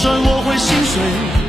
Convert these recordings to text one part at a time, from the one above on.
算我会心碎，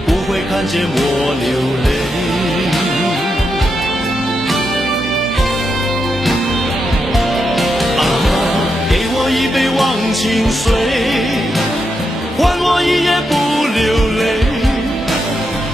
不会看见我流泪。啊，给我一杯忘情水，换我一夜不流泪。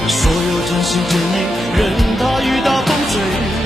所有真心真意，任它雨打风吹，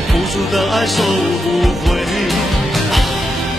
付出的爱收不回。啊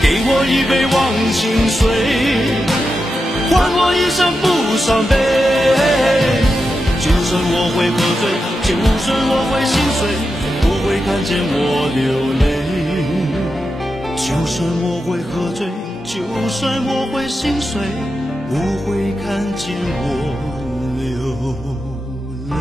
给我一杯忘情水，流泪。就算我会喝醉，就算我会心碎，不会看见我流泪。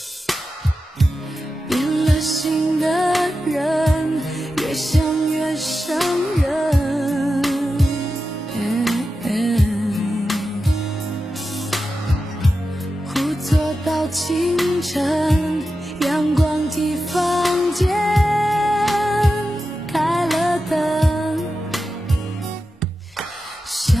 想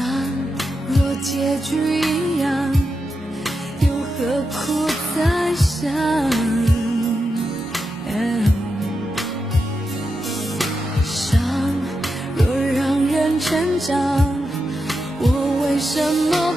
若结局一样，又何苦再想？哎。伤若让人成长，我为什么？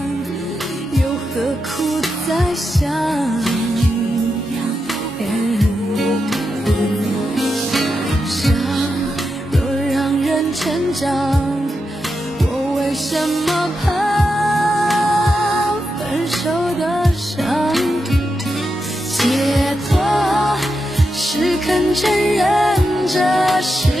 承认这世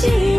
记。